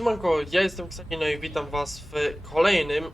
Siemanko, ja jestem Ksaki, no i witam was w kolejnym,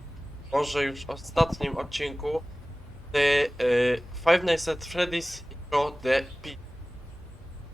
może już ostatnim odcinku The y, Five Nights at Freddy's Intro The Pit.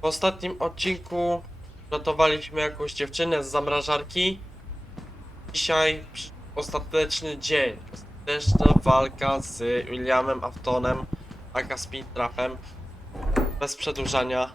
W ostatnim odcinku ratowaliśmy jakąś dziewczynę z zamrażarki. Dzisiaj ostateczny dzień, ostateczna walka z Williamem Aftonem, aka Speedtrapem. Bez przedłużania.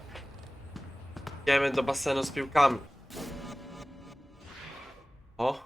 Idziemy do basenu z piłkami. O.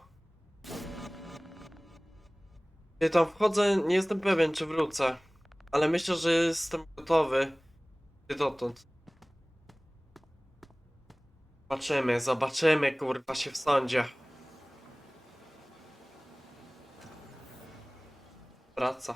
Tam wchodzę, nie jestem pewien, czy wrócę. Ale myślę, że jestem gotowy. Ty dotąd. Zobaczymy, zobaczymy, kurwa, się w sądzie. Wraca.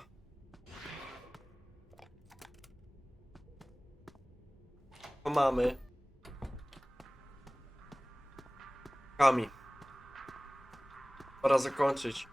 To mamy. Kami. Pora zakończyć.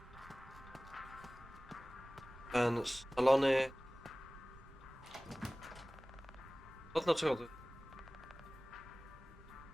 Ten szalony... No dlaczego to?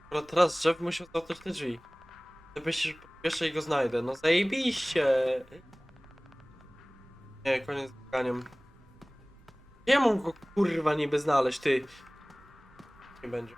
Akurat teraz Jeff musiał zamknąć te drzwi. Po pierwsze go znajdę. No zajebiście! Nie, koniec z bieganiem. Gdzie mam go kurwa niby znaleźć, ty? Nie będzie.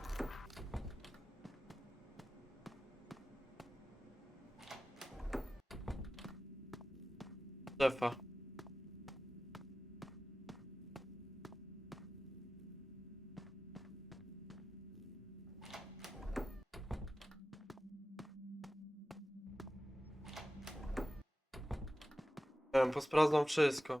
Wiem, posprawdzam wszystko.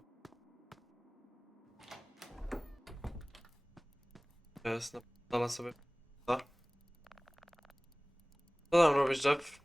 Jest, napierdala sobie. Co? Co tam robisz, Jeff?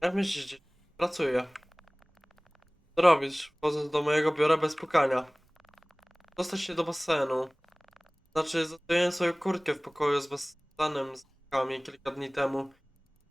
Jak myślisz, gdzie pracuję? Robisz, wchodząc do mojego biura bez pukania? Dostać się do basenu. Znaczy, zostawiłem swoją kurtkę w pokoju z basenem z pukami kilka dni temu.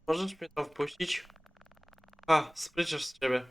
Możesz mnie tam wpuścić? A, spryciarz z ciebie.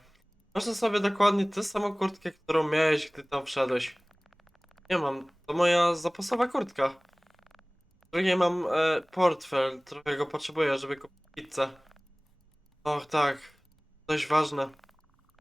Masz na sobie dokładnie tę samą kurtkę, którą miałeś, gdy tam wszedłeś. Nie mam, to moja zapasowa kurtka. W drugiej mam e, portfel, trochę go potrzebuję, żeby kupić pizzę. Och tak, dość ważne.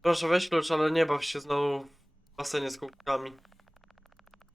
Proszę weź klucz, ale nie baw się znowu w basenie z kubkami.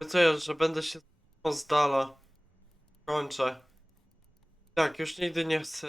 Obiecuję, że będę się z dala. Kończę. Tak, już nigdy nie chcę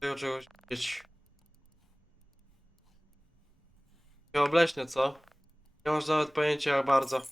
tego czegoś mieć. Nie obleśnie, co? Nie masz nawet pojęcia jak bardzo.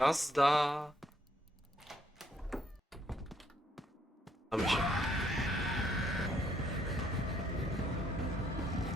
Jazda. Mamy się.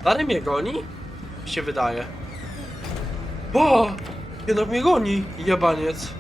Stary mnie goni? Się wydaje. O! Jednak mnie goni, jebaniec.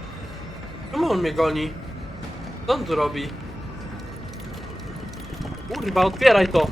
Czemu on mnie goni? Co on tu robi? Kurwa, otwieraj to!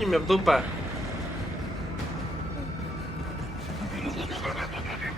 Nie mnie dupę.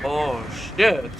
O, shit.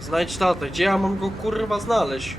Znajdź tatę. Gdzie ja mam go kurwa znaleźć?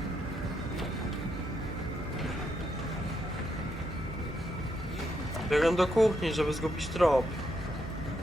Biegam do kuchni, żeby zgubić trop.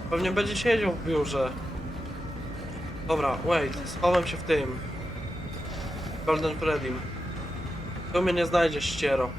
Pewnie będzie siedział w biurze. Dobra, wait, schowam się w tym. Golden Freddym. Tu mnie nie znajdziesz, ściero.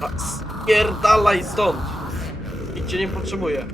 A, Spierdalaj stąd! Nikt cię nie potrzebuje.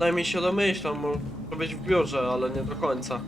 Najmniej się domyślam, może być w biurze, ale nie do końca.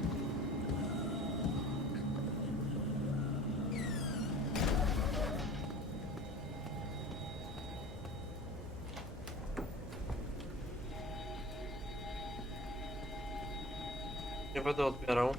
Nie będę odbierał.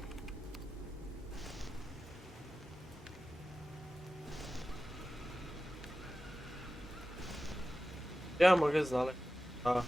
Ja mogę znaleźć. A.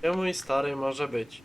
Gdzie mój stary może być?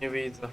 Nie widzę.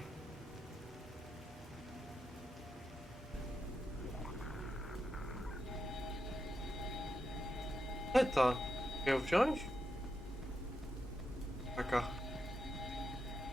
Eta. Ją wziąć? Taka.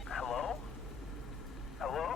Hello? Hello?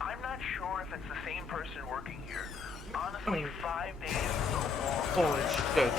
I'm not sure if it's the same person working here. Honestly, five days is a long Holy shit.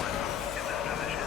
in this position.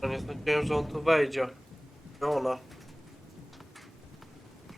So I'm nie sądziłem, że on tu wejdzie. I Ona.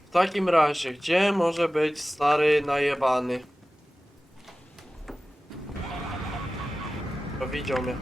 W takim razie, gdzie może być stary najebany? To widział mnie.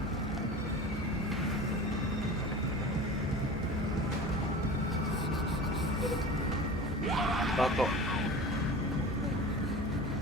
Tato.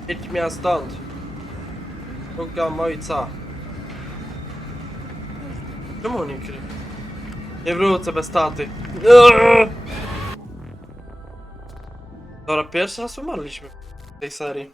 Idź mnie stąd. Szukam ojca. Czemu nie? Nie wrócę bez taty. Dobra, pierwszy raz umarliśmy w tej serii.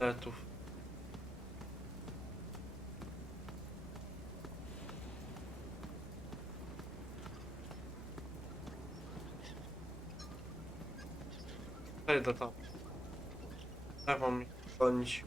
Letów. Przejdę tam. Mam ich gonić?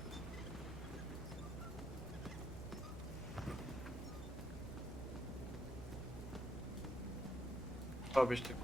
Robisz tylko.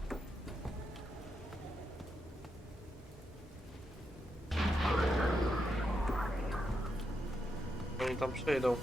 Oni tam przejdą.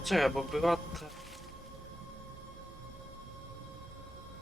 A czekaj, bo była ta...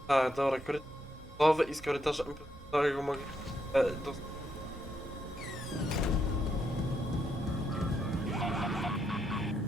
Tak, dobra, korytarzowy i z korytarza którego mogę... E, do...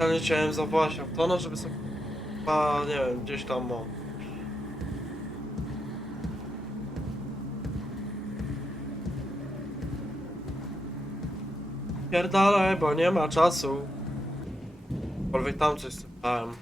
Ja nie chciałem zawołać Antona, żeby sobie... A, nie wiem, gdzieś tam o... Pierdalaj, bo nie ma czasu. Aczkolwiek tam coś sypałem.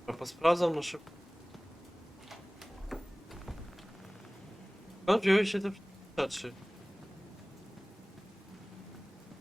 Dobra, posprawdzam na szybko. Skąd wzięły się te rzeczy?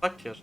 Takie.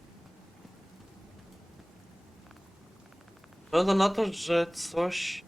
Wygląda na to, że coś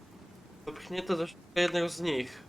wypchnięte do jednego z nich.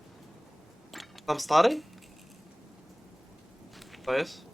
Tam stary? To jest?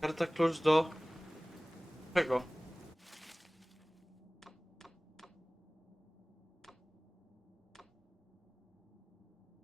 Karta klucz do... Czego?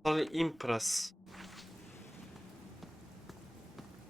Sali imprez.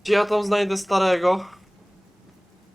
Gdzie ja tam znajdę starego?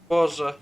Boże.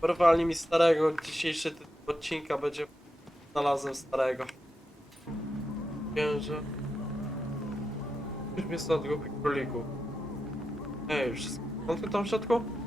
Porwali mi starego. Dzisiejszy odcinka będzie znalazłem starego. Księże. Już mnie stąd głupi króliku. Ej, wszystko. On tu tam w środku?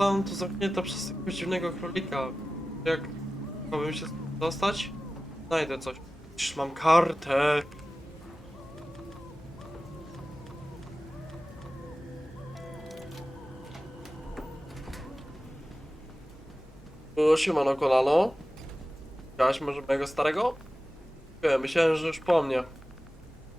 Tam tu zamknięto przez jakiegoś dziwnego królika. Jak chciałbym się dostać? Znajdę coś. Już mam kartę. O, siemano kolano. Widziałaś może mojego starego? Nie, myślałem, że już po mnie.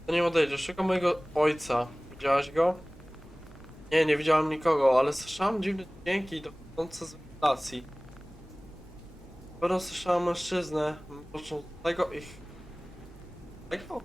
To nie odejdzie, szukam mojego ojca. Widziałaś go? Nie, nie widziałem nikogo, ale słyszałem dziwne dźwięki dochodzące z wentylacji. Skoro słyszałem mężczyznę, tego ich... Tego?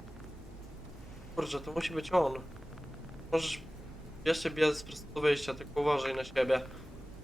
Kurczę, to musi być on. Możesz jeszcze biec po prostu wyjścia, tylko uważaj na siebie.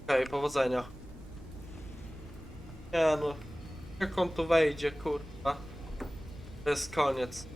Okej, powodzenia. Nie no, jak on tu wejdzie, kurwa. To jest koniec.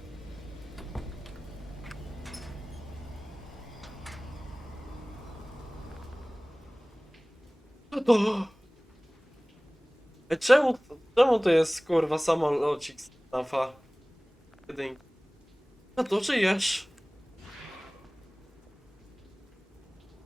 To? Ej, Czemu, czemu to jest kurwa samolocik z nafa? Jedynki. A to żyjesz?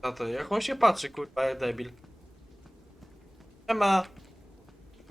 A to jak on się patrzy, kurwa, jak debil. Nie ma.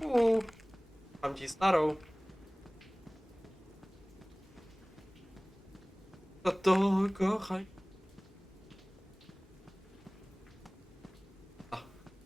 Uuu. Mam ci starą. To to kochaj.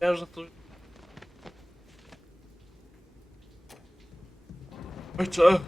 A, wiem, że to... Ojcze!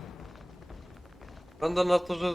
Będę na to, że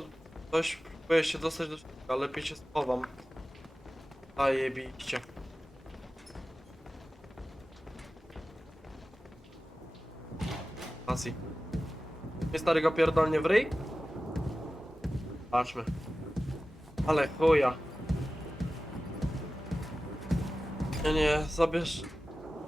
ktoś próbuje się dostać do środka, lepiej się schowam. Zajebiście. Asi. Nie stary go pierdolnie w ryj? Patrzmy. Ale chuja. Nie, nie, zabierz...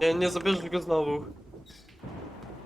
Nie, nie zabierzesz go znowu.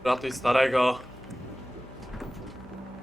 Ratuj starego.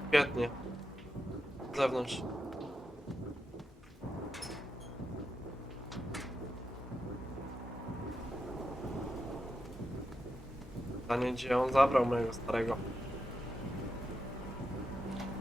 Świetnie. Z zewnątrz. Pytanie, gdzie on zabrał mojego starego.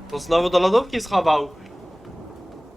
To znowu do lodówki schował.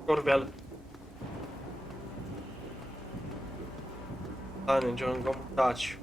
Kurwiel. Pytanie, gdzie on go mógł dać.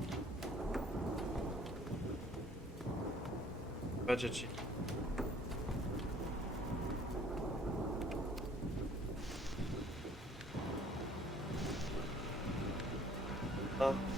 Będzie ci. A.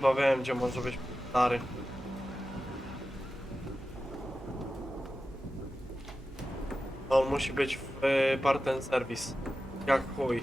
Chyba wiem, gdzie może być stary. On musi być w y, Barten Service. Jak chuj.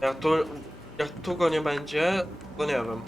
Jak tu, jak tu go nie będzie, to nie wiem.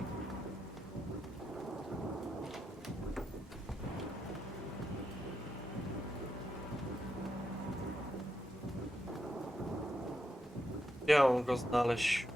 Gdzie mam go znaleźć?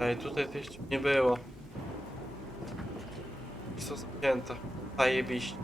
Ej, tutaj tych nie było. I są zamknięte. Zajebiście.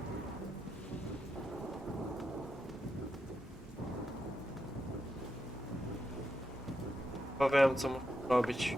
Chyba co muszę robić.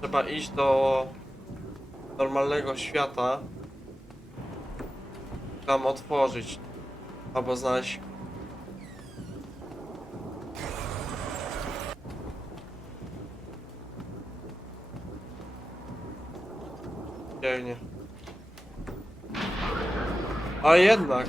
Trzeba iść do normalnego świata. Tam otworzyć. Albo znaleźć. Biegnie. A jednak.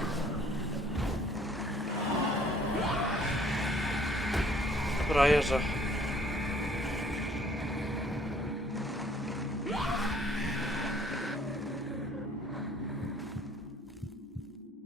Frajerze.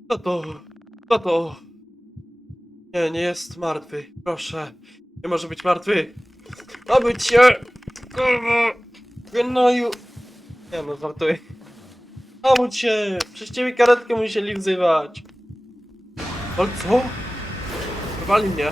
Co to? Co to? Nie, nie jest martwy. Proszę. Nie może być martwy. Ma być się! Kurwa! Gnoju! Nie no, żartuję. Obudź się! Przez ciebie karetkę musieli wzywać. Ale co? Porwali mnie.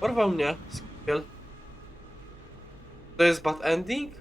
Porwał mnie. Skupiel. To jest bad ending?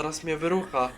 Zaraz mnie wyrucha.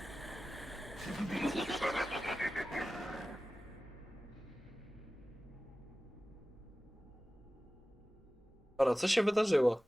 Dobra, co się wydarzyło?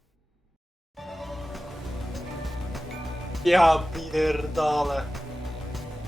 Ja pierdolę.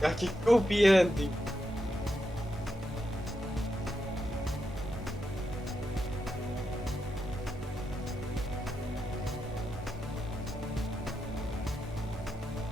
Jaki głupi ending.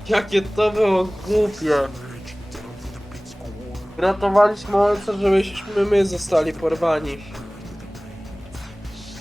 Jakie to było głupie. Ratowaliśmy ojca, żebyśmy my zostali porwani.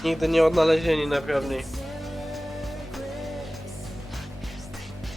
Nigdy nie odnalezieni najpewniej.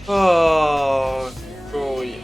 O, chuj.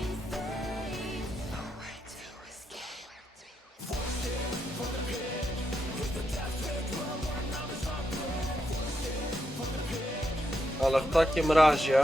Ale w takim razie...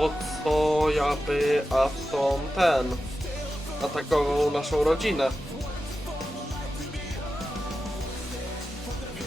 Po co ja by Afton ten atakował naszą rodzinę?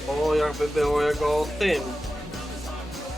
O, jakby było jego tym.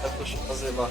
Jak to się nazywa?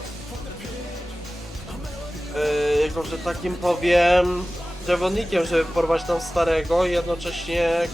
Yy, jego, że takim powiem, przewodnikiem, żeby porwać tam starego i jednocześnie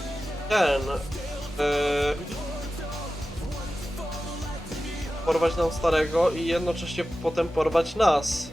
ten. Yy, porwać nam starego i jednocześnie potem porwać nas.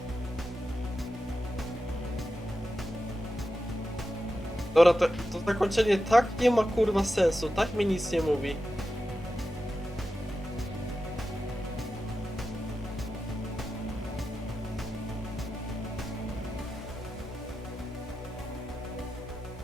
Dobra, to, to zakończenie tak nie ma kurwa sensu, tak mi nic nie mówi.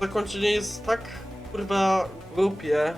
Zakończenie jest tak kurwa głupie.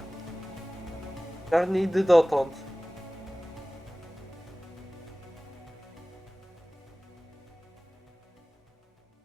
Ja nie idę dotąd.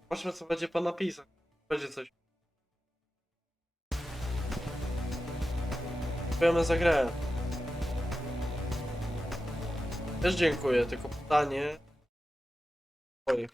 Zobaczmy co będzie pan napisał. Będzie coś. Dziękujemy za grę. Też dziękuję, tylko pytanie. Oj.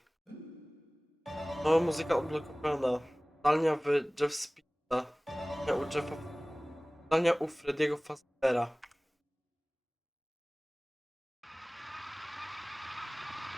Nowa muzyka odblokowana. Zdalnia w Jeff Speeda. Zdalnia u Jeffa. Zdalnia u Frediego Fastera.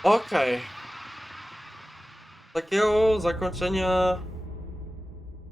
Okej. Takiego zakończenia.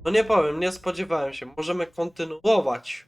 No nie powiem, nie spodziewałem się. Możemy kontynuować.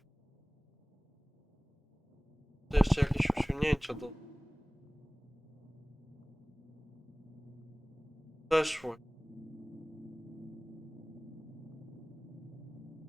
To jeszcze jakieś usunięcia do. Przeszło.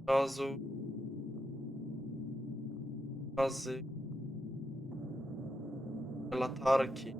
Razu. Razy. Latarki.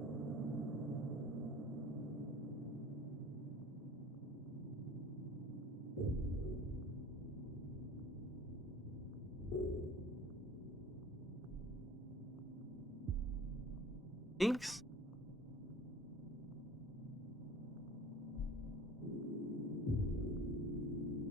Links?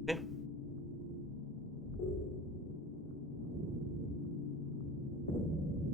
Nie.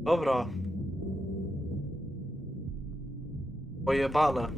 Dobra. Pojebane.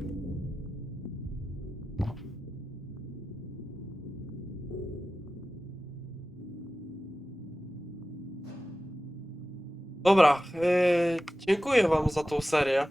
Dobra, yy, dziękuję wam za tą serię.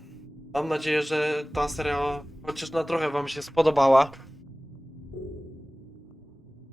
Mam nadzieję, że ta seria chociaż na trochę wam się spodobała.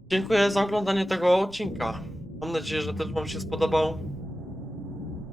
Dziękuję za oglądanie tego odcinka. Mam nadzieję, że też wam się spodobał.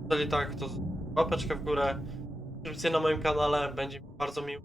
Jeżeli tak, to łapeczkę w górę. Subskrypcję na moim kanale, będzie mi bardzo miło.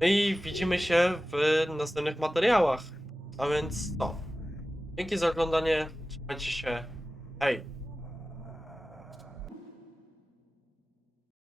No i widzimy się w następnych materiałach. A więc to. Dzięki za oglądanie. Trzymajcie się. Hej.